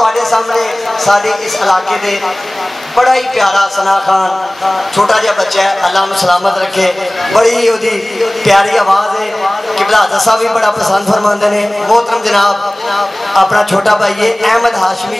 ਤੁਹਾਡੇ ਸਾਹਮਣੇ ਸਾਡੇ ਇਸ ਇਲਾਕੇ ਦੇ ਬੜਾ ਹੀ ਪਿਆਰਾ ਸਨਾ ਖਾਨ ਛੋਟਾ ਜਿਹਾ ਬੱਚਾ ਹੈ ਅੱਲਾਹ ਨੂੰ ਸਲਾਮਤ ਰੱਖੇ ਬੜੀ ਉਹਦੀ ਪਿਆਰੀ ਆਵਾਜ਼ ਹੈ ਕਿਬਲਾ ਦਸਾ ਵੀ ਬੜਾ ਪਸੰਦ ਫਰਮਾਉਂਦੇ ਨੇ मोहतरम जनाब अपना छोटा भाई है अहमद हाशमी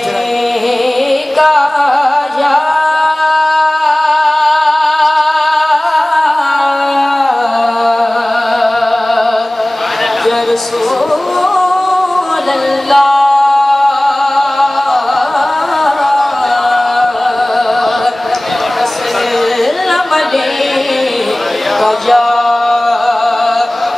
हबीब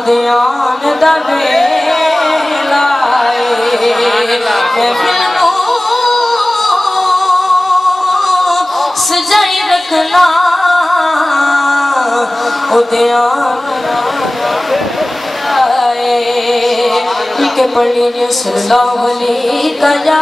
ਉਹਦੇ ਆਉਣ ਦਾ ਵੇਲਾ ਏ ਮਹਿਫਿਲ ਨੂੰ ਸਜਾਈ ਰੱਖਣਾ ਉਹਦੇ ਆਉਣ के पढ़ने सल्लल्लाहु अलैहि तया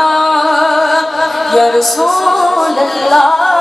या रसूल अल्लाह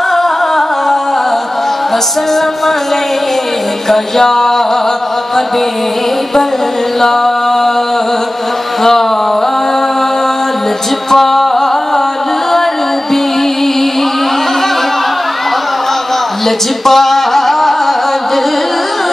वसल्लम अलैका या हबीब अल्लाह लजपाल अरबी लजपाल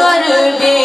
अरबी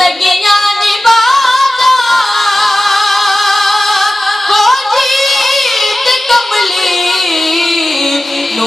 लगियां निभाना को जीत कमली नु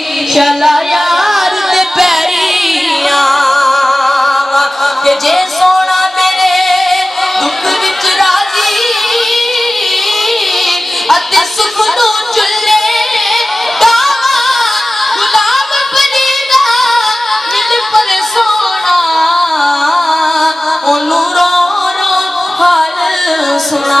सुना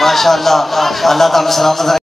माशा अल्लाह अल्लाह तुम सलामत